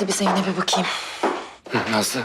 de bir Zeynep'e bakayım. Hı, Nazlı.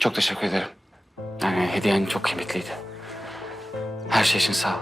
Çok teşekkür ederim. Yani hediyen çok kıymetliydi. Her şey için sağ ol.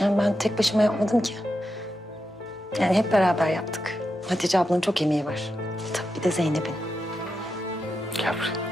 Yani ben tek başıma yapmadım ki. Yani hep beraber yaptık. Hatice ablanın çok emeği var. Tabii bir de Zeynep'in. Gel buraya.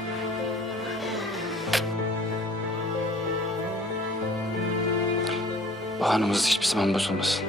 Bu anımız hiçbir zaman bozulmasın.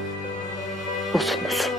Bozulmasın.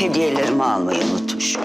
Hediyelerimi almayı unutmuşum.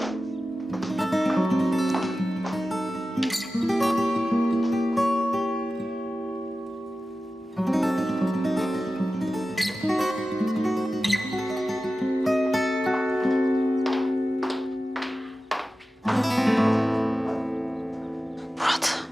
Murat,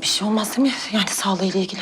bir şey olmaz değil mi? Yani sağlığıyla ilgili.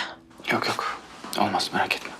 Yok yok. Olmaz merak etme.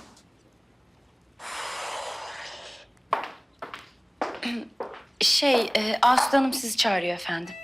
Şey, e, Aslı Hanım sizi çağırıyor efendim.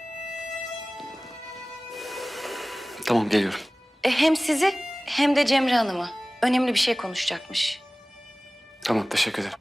Tamam geliyorum. E, hem sizi hem de Cemre Hanım'ı. Önemli bir şey konuşacakmış. Tamam teşekkür ederim.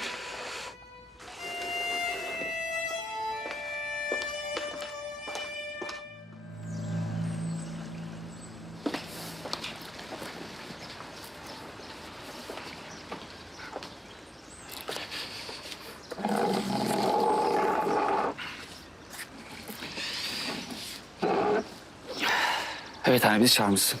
Evet anne bizi çağırmışsın.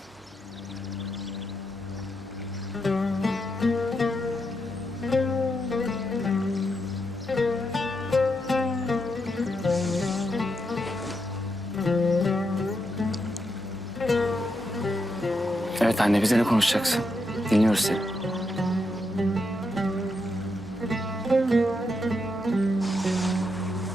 Evet anne bize ne konuşacaksın? Dinliyoruz seni.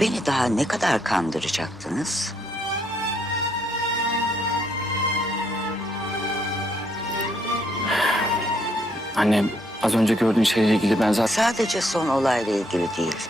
Beni daha ne kadar kandıracaktınız? Annem az önce gördüğün şeyle ilgili ben zaten... Sadece son olayla ilgili değil.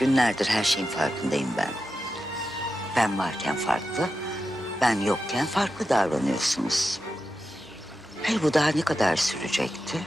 Günlerdir her şeyin farkındayım ben. Ben varken farklı, ben yokken farklı davranıyorsunuz. Hayır bu daha ne kadar sürecekti?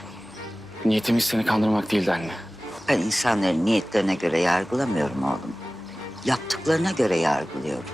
Niyetimiz seni kandırmak değildi anne. Ben insanların niyetlerine göre yargılamıyorum oğlum. Yaptıklarına göre yargılıyorum.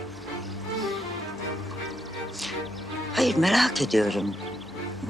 Hayır merak ediyorum.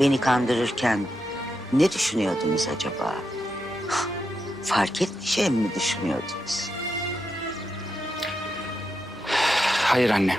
Beni kandırırken ne düşünüyordunuz acaba? Fark etmeyeceğim mi düşünüyordunuz? Hayır anne.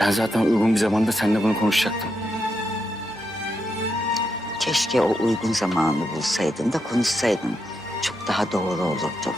Ben zaten uygun bir zamanda seninle bunu konuşacaktım. Keşke o uygun zamanı bulsaydın da konuşsaydın. Çok daha doğru olurdu.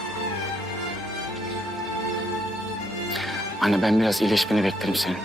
Anne ben biraz iyileşmeni beklerim senin.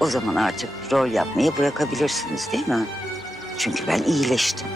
O zaman artık rol yapmayı bırakabilirsiniz değil mi? Çünkü ben iyileştim.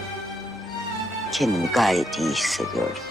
Kendimi gayet iyi hissediyorum.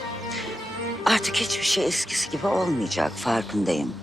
Artık hiçbir şey eskisi gibi olmayacak farkındayım.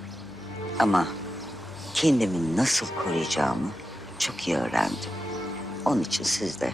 Ama kendimi nasıl koruyacağımı çok iyi öğrendim. Onun için siz de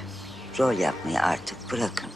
rol yapmayı artık bırakın.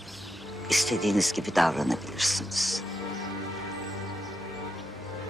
İstediğiniz gibi davranabilirsiniz.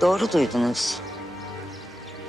Doğru duydunuz.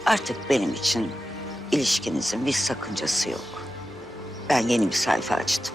Artık benim için ilişkinizin bir sakıncası yok. Ben yeni bir sayfa açtım.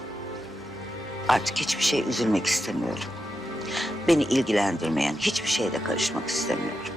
Artık hiçbir şey üzülmek istemiyorum. Beni ilgilendirmeyen hiçbir şeyde karışmak istemiyorum.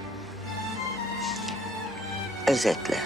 Özetle,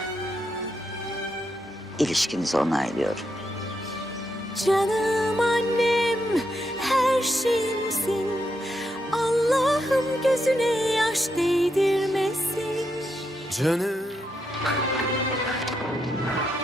ilişkinizi onaylıyorum. Canım annem her şeyimsin Allah'ım gözüne yaş değdirmesin Canım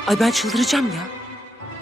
Ay ben çıldıracağım ya.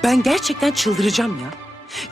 Ben gerçekten çıldıracağım ya.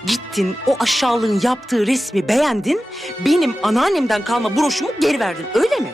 Gittin o aşağılığın yaptığı resmi beğendin. Benim anneannemden kalma broşumu geri verdin öyle mi?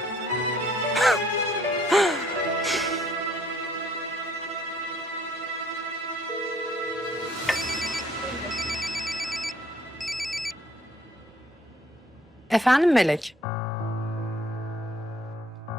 Efendim Melek?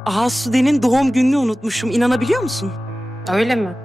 Asude'nin doğum gününü unutmuşum inanabiliyor musun? Öyle mi?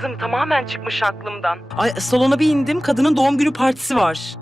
Kızım tamamen çıkmış aklımdan. Ay salona bir indim kadının doğum günü partisi var.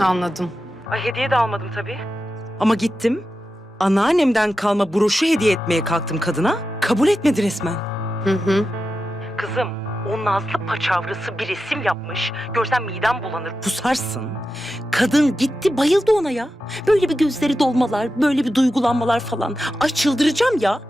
Anladım. Ay hediye de almadım tabii. Ama gittim. Anneannemden kalma broşu hediye etmeye kalktım kadına. Kabul etmedi resmen. Hı hı. Kızım o nazlı paçavrası bir resim yapmış. Görsen midem bulanır. Pusarsın. Kadın gitti bayıldı ona ya. Böyle bir gözleri dolmalar, böyle bir duygulanmalar falan. Ay çıldıracağım ya.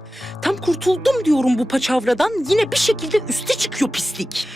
Tam kurtuldum diyorum bu paçavradan. Yine bir şekilde üste çıkıyor pislik.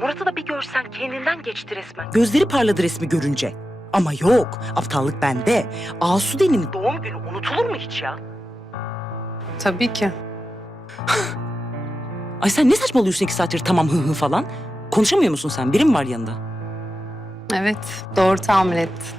Murat'ı da bir görsen kendinden geçti resmen. Gözleri parladı resmi görünce. Ama yok, aptallık bende. Asude'nin doğum günü unutulur mu hiç ya? Tabii ki. Ay sen ne saçmalıyorsun iki saattir tamam hı hı falan? Konuşamıyor musun sen? Biri mi var yanında? Evet, doğru tahmin ettin.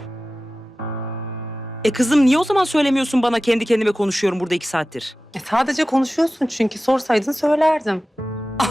E kızım niye o zaman söylemiyorsun bana kendi kendime konuşuyorum burada iki saattir? E, sadece konuşuyorsun çünkü sorsaydın söylerdim.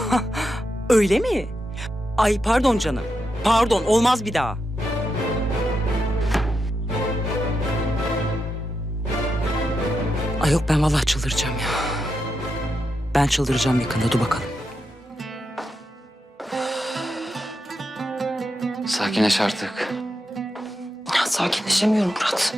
Öyle mi? Ay pardon canım. Pardon olmaz bir daha. Ay yok ben vallahi çıldıracağım ya. Ben çıldıracağım yakında dur bakalım. Sakinleş artık. Sakinleşemiyorum Murat.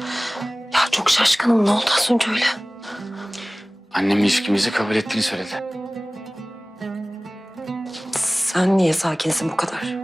Ya çok şaşkınım. Ne oldu az önce öyle? Annem ilişkimizi kabul ettiğini söyledi. Sen niye sakinsin bu kadar?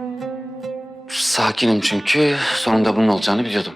Sakinim çünkü sonunda bunun olacağını biliyordum.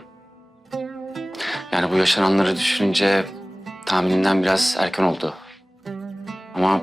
Yani bu yaşananları düşününce tahminimden biraz erken oldu. Ama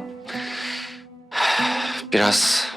biraz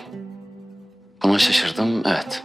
buna şaşırdım, evet.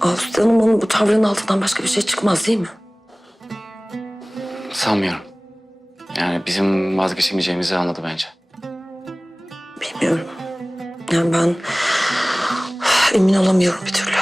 Hanım'ın bu tavrının altından başka bir şey çıkmaz değil mi? Sanmıyorum. Yani bizim vazgeçemeyeceğimizi anladı bence. Bilmiyorum. Yani ben emin olamıyorum bir türlü.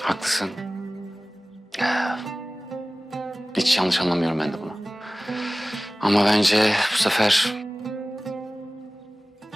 Haklısın. Hiç yanlış anlamıyorum ben de bunu. Ama bence bu sefer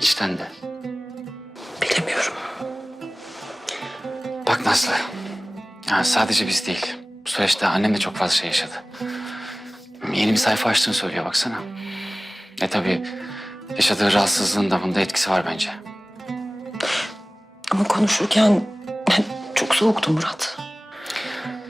içten de. Bilemiyorum. Bak Nazlı. Yani sadece biz değil. Bu süreçte annem de çok fazla şey yaşadı. Yeni bir sayfa açtığını söylüyor baksana. E tabii yaşadığı rahatsızlığın da bunda etkisi var bence. Ama konuşurken çok soğuktu Murat.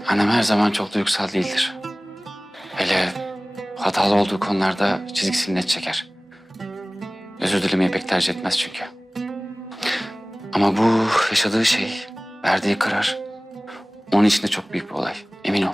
Annem her zaman çok duygusal değildir. Hele hatalı olduğu konularda çizgisini net çeker. Özür dilemeyi pek tercih etmez çünkü. Ama bu yaşadığı şey, verdiği karar onun için de çok büyük bir olay. Emin ol.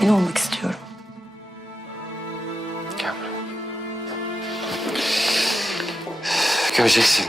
Emin olmak istiyorum. Gel buraya. Göreceksin.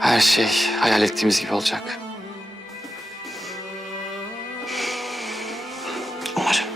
Her şey hayal ettiğimiz gibi olacak. Umarım.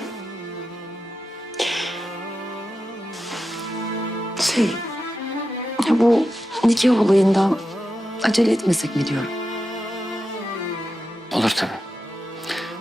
Şey, ya bu nikah olayından acele etmesek mi diyorum? Olur tabii.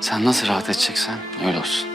Sen nasıl rahat edeceksen öyle olsun.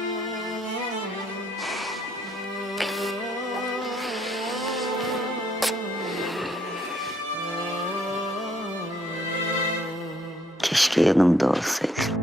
Keşke yanımda olsaydın.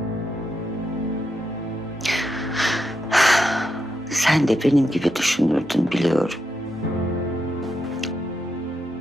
Sen de benim gibi düşünürdün biliyorum.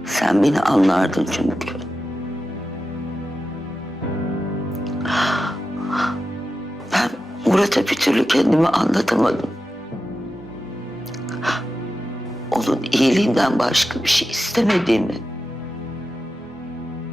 Sen beni anlardın çünkü. Türlü kendimi anlatamadım. Onun iyiliğinden başka bir şey istemediğimi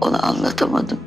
ona anlatamadım.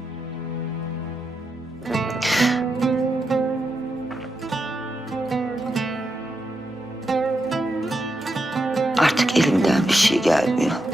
Artık elimden bir şey gelmiyor.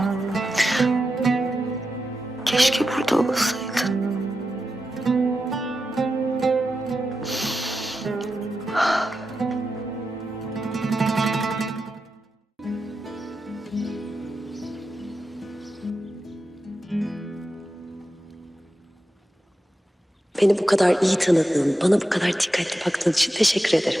Kadar iyi tanıdığın, bana bu kadar dikkatli baktığın için teşekkür ederim.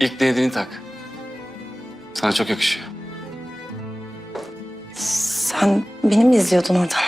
İlk denediğini tak. Sana çok yakışıyor. Sen beni mi izliyordun oradan?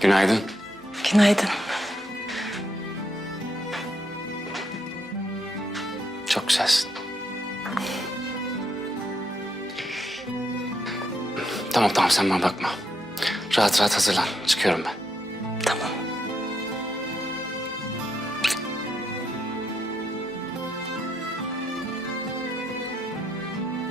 Günaydın. Günaydın. Çok güzelsin. Tamam tamam sen bana bakma. Rahat rahat hazırlan. Çıkıyorum ben.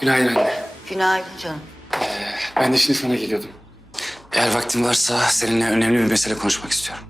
Günaydın anne. Günaydın canım. Ben de şimdi sana geliyordum. Eğer vaktin varsa seninle önemli bir mesele konuşmak istiyorum.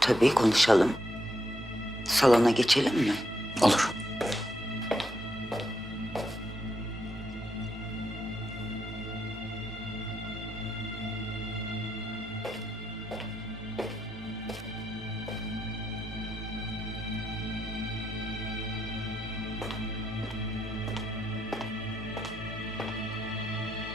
Tabii konuşalım. Salona geçelim mi? Olur.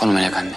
Konu Melek anne.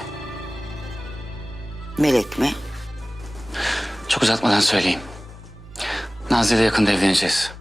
Melek mi? Çok uzatmadan söyleyeyim. Nazlı ile yakında evleneceğiz.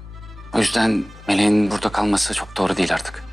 O yüzden Melek'in burada kalması çok doğru değil artık.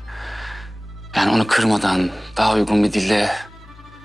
Yani onu kırmadan daha uygun bir dille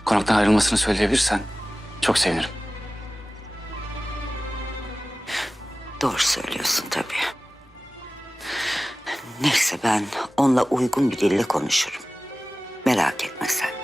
konaktan ayrılmasını söyleyebilirsen çok sevinirim. Doğru söylüyorsun tabii. Neyse ben onunla uygun bir dille konuşurum. Merak etme sen.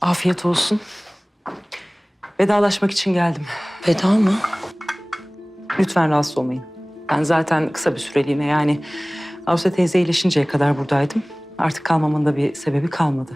Afiyet olsun. Vedalaşmak için geldim. Veda mı? Lütfen rahatsız olmayın. Ben zaten kısa bir süreliğine yani Avse teyze iyileşinceye kadar buradaydım. Artık kalmamın da bir sebebi kalmadı.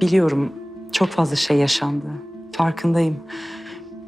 Biliyorum çok fazla şey yaşandı. Farkındayım.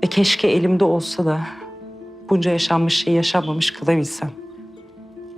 Ve keşke elimde olsa da bunca yaşanmış şey yaşanmamış kalabilsem.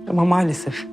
Ama maalesef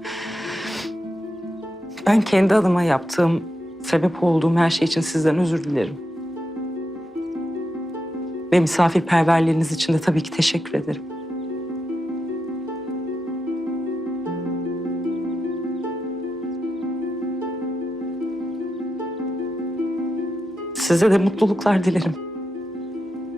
ben kendi adıma yaptığım, sebep olduğum her şey için sizden özür dilerim. Ve misafirperverliğiniz için de tabii ki teşekkür ederim. Size de mutluluklar dilerim.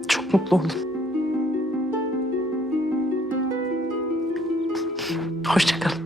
Çok mutlu olun. Hoşçakalın.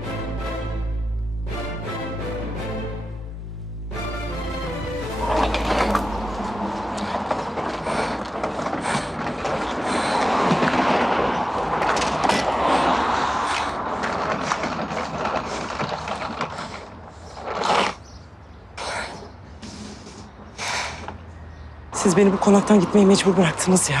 Beni bu konaktan gitmeye mecbur bıraktınız ya.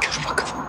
Görün bakalım.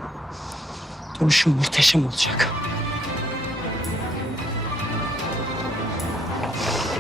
Dönüşüm muhteşem olacak.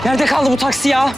Nerede kaldı bu taksi ya?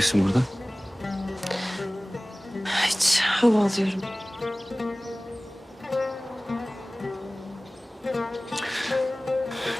Yapıyorsun burada? Hiç hava alıyorum.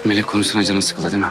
Melek konusuna canın sıkıldı değil mi?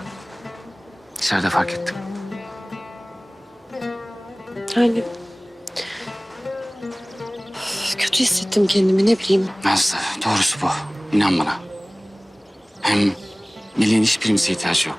İçeride fark ettim. Yani kötü hissettim kendimi ne bileyim. Nazlı doğrusu bu. İnan bana. Hem Melek'in hiçbirimize ihtiyacı yok.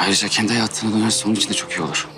Ayrıca kendi hayatına dönerse onun için de çok iyi olur.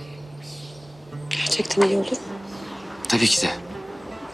Gerçekten iyi olur. Tabii ki de.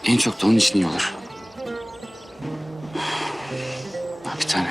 En çok da onun için iyi olur. Ha, Bir tane.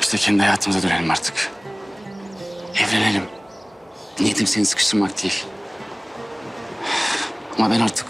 İşte kendi hayatımıza dönelim artık. Evlenelim. Niyetim seni sıkıştırmak değil. Ama ben artık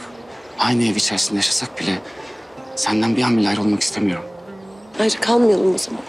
aynı ev içerisinde yaşasak bile senden bir an bile ayrılmak istemiyorum. Ayrı kalmayalım o zaman.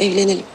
Evlenelim.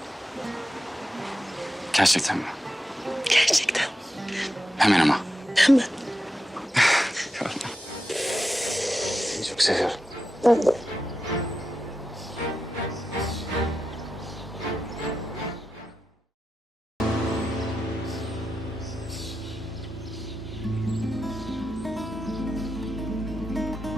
Gerçekten mi? Gerçekten. Hemen ama. Hemen. Seni çok seviyorum.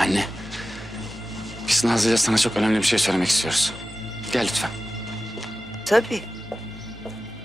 Anne. Biz Nazlı'yla sana çok önemli bir şey söylemek istiyoruz. Gel lütfen. Tabii.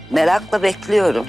Merakla bekliyorum.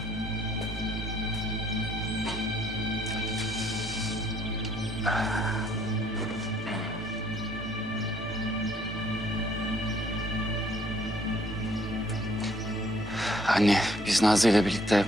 Anne, biz Nazlı ile birlikte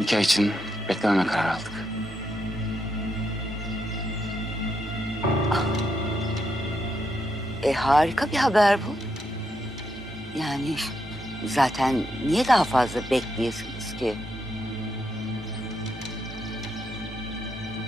nikah için beklememe karar aldık. E harika bir haber bu. Yani zaten niye daha fazla bekleyesiniz ki?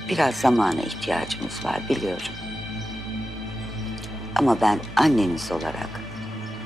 Biraz zamana ihtiyacımız var biliyorum. Ama ben anneniz olarak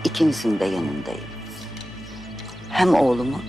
ikinizin de yanındayım. Hem oğlumun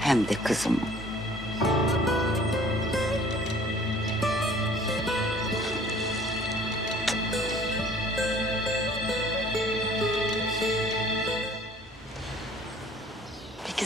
hem de kızımın.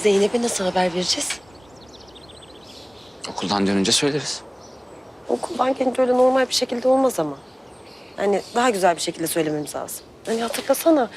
Zeynep'e nasıl haber vereceğiz? Okuldan dönünce söyleriz. Okuldan gelince öyle normal bir şekilde olmaz ama. Hani daha güzel bir şekilde söylememiz lazım. Hani hatırlasana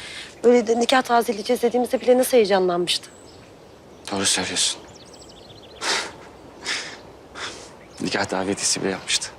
böyle de nikah tazeleyeceğiz dediğimizde bile nasıl heyecanlanmıştı. Doğru söylüyorsun. Nikah davetiyesi bile yapmıştı.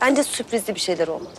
Bence sürprizli bir şeyler olmalı.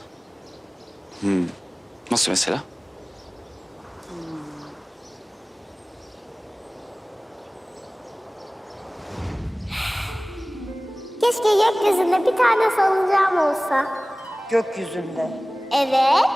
Nasıl mesela? Olsa. Gökyüzünde. Evet.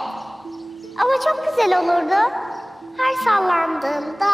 Ama çok güzel olurdu. Her sallandığımda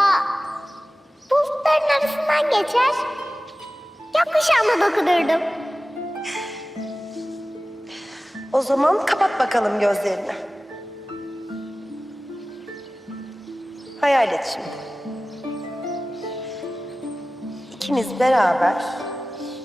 bulutların arasından geçer. Gökkuşağına dokunurdum. O zaman kapat bakalım gözlerini. Hayal et şimdi. İkimiz beraber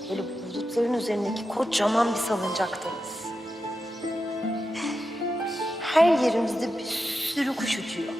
böyle bulutların üzerindeki kocaman bir salıncaktayız. Her yerimizde bir sürü kuş uçuyor.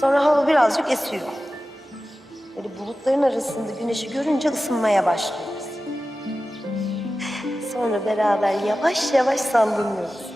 Sonra hava birazcık esiyor. Böyle bulutların arasında güneşi görünce ısınmaya başlıyoruz. Sonra beraber yavaş yavaş sallanıyoruz.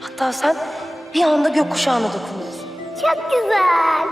Hatta sen bir anda gökkuşağına dokunuyorsun. Çok güzel.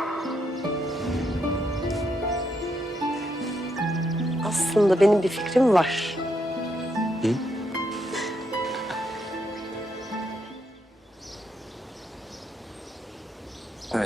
Aslında benim bir fikrim var.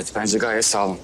Evet, bence gayet sağlam.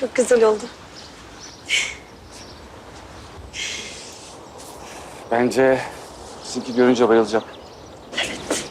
Çok güzel oldu. Bence sizinki görünce bayılacak. Evet.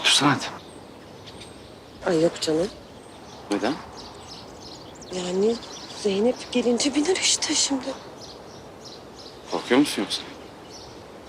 Otursana hadi. Ay yok canım. Neden? Yani Zeynep gelince biner işte şimdi. Korkuyor musun yoksa?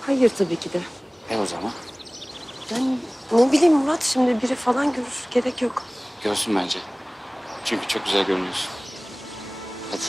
Hayır tabii ki de. E o zaman. Yani ne bileyim Murat şimdi biri falan görür. Gerek yok. Görsün bence. Çünkü çok güzel görünüyorsun. Hadi.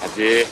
Hadi.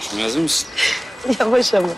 Şimdi hazır mısın? Yavaş ama.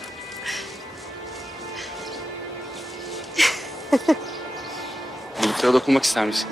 Bulutlara dokunmak ister misin?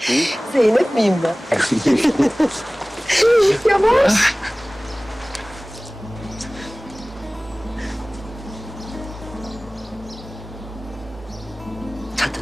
Zeynep miyim ben? Yavaş.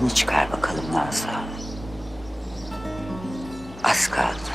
tadını çıkar bakalım Nazlı. Az kaldı.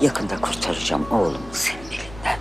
Yakında kurtaracağım oğlum senin elinden.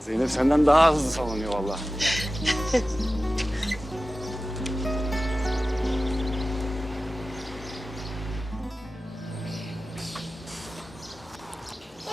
Zeynep senden daha hızlı sallanıyor vallahi.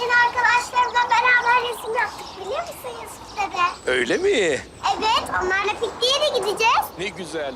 Yeni arkadaşlarımla beraber resim yaptık biliyor musun Yusuf? Öyle mi? Evet onlarla pikniğe de gideceğiz. Ne güzel.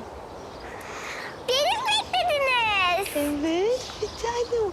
Evet, bir tanem.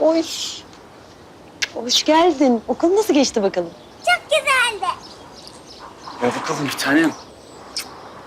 Oy. Hoş geldin. Okul nasıl geçti bakalım? Çok güzeldi. Ya bakalım bir tanem.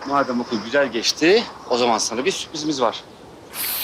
Madem okul güzel geçti, o zaman sana bir sürprizimiz var.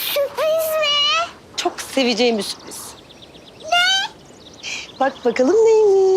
Sürpriz mi? Çok seveceğim bir sürpriz. Ne? Bak bakalım neymiş.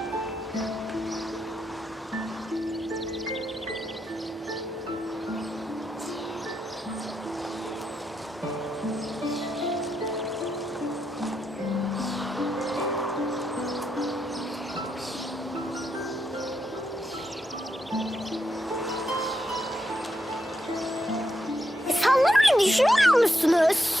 E, Sallamayı düşünmüyor musunuz?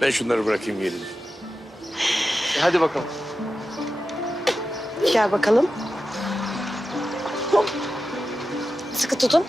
Ben şunları bırakayım gelin. E hadi bakalım. Gel bakalım. Hop. Sıkı tutun.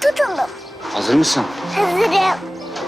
Tutalım. Hazır mısın? Hazırım.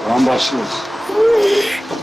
Tamam başlıyoruz.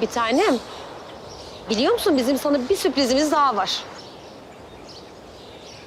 Bir tanem. Biliyor musun bizim sana bir sürprizimiz daha var.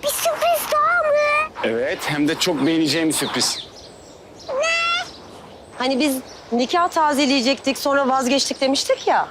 Bir sürpriz daha mı? Evet, hem de çok beğeneceğim bir sürpriz. Hani biz nikah tazeleyecektik sonra vazgeçtik demiştik ya.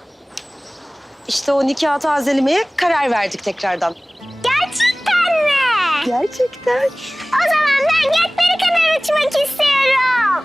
İşte o nikah tazelemeye karar verdik tekrardan. Gerçekten mi? Gerçekten. O zaman ben göklere kadar uçmak istiyorum.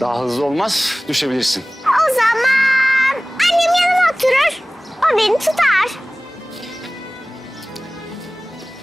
Daha hızlı olmaz, düşebilirsin. O zaman annem yanıma oturur. O beni tutar.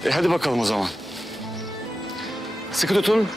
E hadi bakalım o zaman. Sıkı tutun.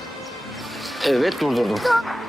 Evet, durdurdum.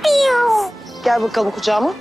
Piu. Gel bakalım kucağıma.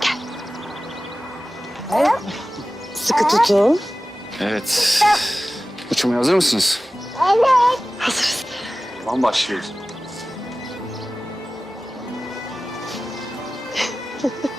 Gel. Sıkı tutun. Evet. Uçmaya hazır mısınız? Evet. Hazırız. Tamam, başlıyoruz.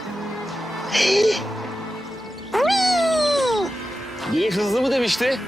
Biri hızlı mı demişti?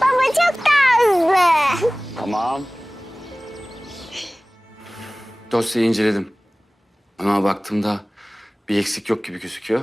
Baba çok daha hızlı. Tamam. Dosyayı inceledim. Ama baktığımda bir eksik yok gibi gözüküyor.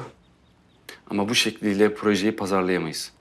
Ama bu şekliyle projeyi pazarlayamayız.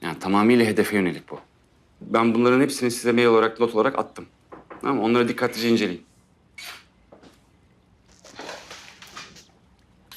Yani tamamıyla hedefe yönelik bu. Ben bunların hepsini size mail olarak, not olarak attım. Tamam mı? Onları dikkatlice inceleyin.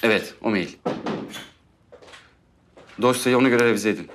Evet, o mail. Dosyayı ona göre revize edin.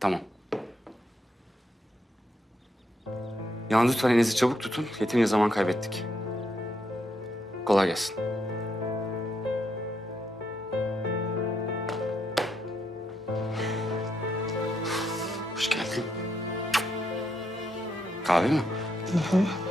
Tamam. Yalnız lütfen elinizi çabuk tutun. Yeterince zaman kaybettik. Kolay gelsin. Hoş geldin. Kahve mi? Hı hı.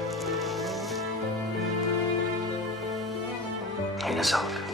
Sağlık.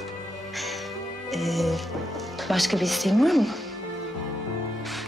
Başka bir isteğin var mı?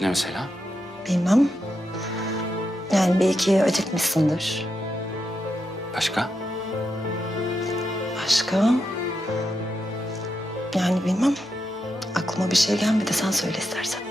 Ne mesela? Bilmem. Yani belki acıkmışsındır. Başka? Başka? Yani bilmem. Aklıma bir şey gelmedi. Sen söyle istersen.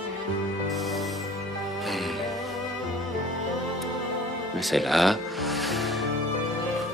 Mesela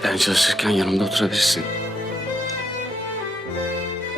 ben çalışırken yanımda oturabilirsin.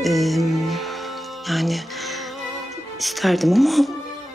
Ee, yani isterdim ama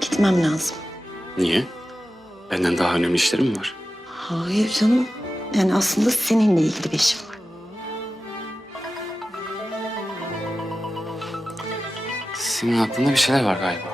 gitmem lazım. Niye? Benden daha önemli işlerim mi var? Hayır canım. Yani aslında seninle ilgili bir işim var. Senin aklında bir şeyler var galiba.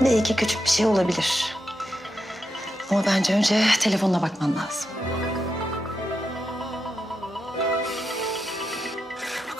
Belki küçük bir şey olabilir. Ama bence önce telefonuna bakman lazım.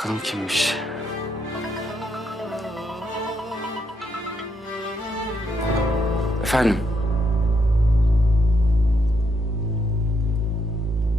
Bakalım kimmiş? Efendim?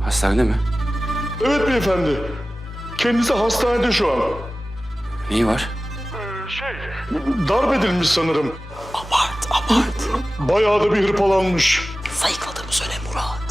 Hastanede mi? Evet beyefendi. Kendisi hastanede şu an. Neyi var? Şey, darp edilmiş sanırım. Abart, abart. Bayağı da bir hırpalanmış. Sayıkladığımı söyle Murat.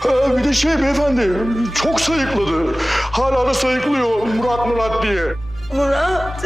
Ha, bir de şey beyefendi, çok sayıkladı. Hala da sayıklıyor Murat Murat diye. Murat.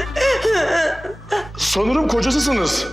Sanırım kocasısınız.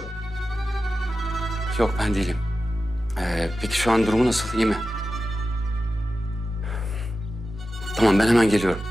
Yok ben değilim. Ee, peki şu an durumu nasıl? İyi mi? Tamam ben hemen geliyorum.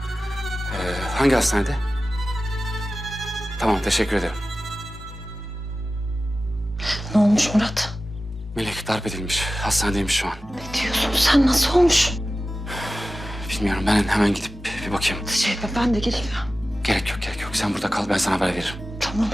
Ee, hangi hastanede? Tamam teşekkür ederim. Ne olmuş Murat? Melek darp edilmiş. Hastanedeymiş şu an. Ne diyorsun sen? Nasıl olmuş? Bilmiyorum ben hemen gidip bir bakayım. Şey ben de geleyim ya. Gerek yok gerek yok. Sen burada kal ben sana haber veririm. Tamam.